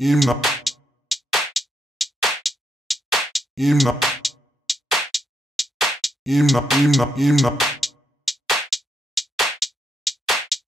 今今今今今今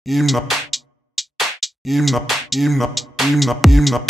今今今今今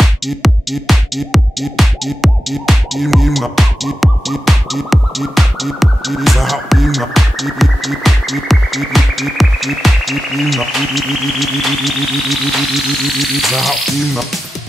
今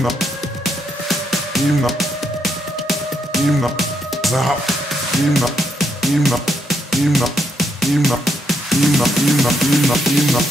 i, i, i, i, im, imna. I, i, i, i, i, i, zaha, imna. I, i, i, i, i, i, i, i, imna. I, i, i, i, i, i, i, i,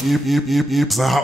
i, i, i, i, zaha, imna.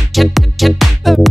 Imna. Imna.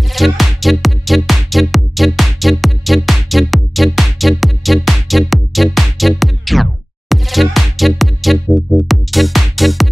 Imna. Zaha. Imna. Imna. Imna. Imna.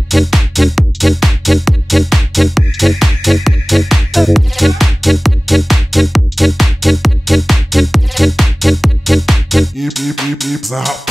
Beep, beep, beep, beeps out.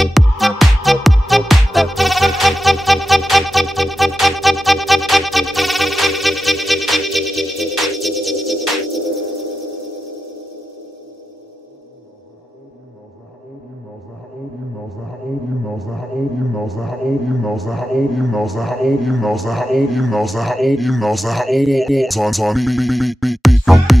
Zone, zone,